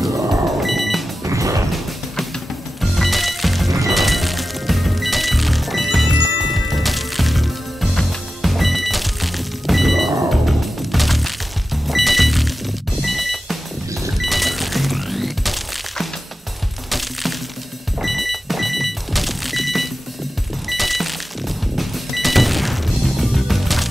blood.